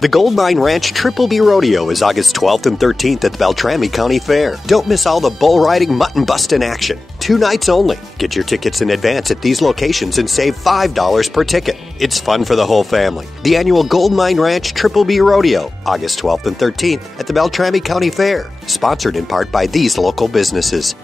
The Goldmine Ranch Triple B Rodeo is August 12th and 13th at the Beltrami County Fair. Don't miss all the bull riding, mutton busting action. Two nights only. Get your tickets in advance at these locations and save $5 per ticket. It's fun for the whole family. The annual Goldmine Ranch Triple B Rodeo, August 12th and 13th at the Beltrami County Fair. Sponsored in part by these local businesses.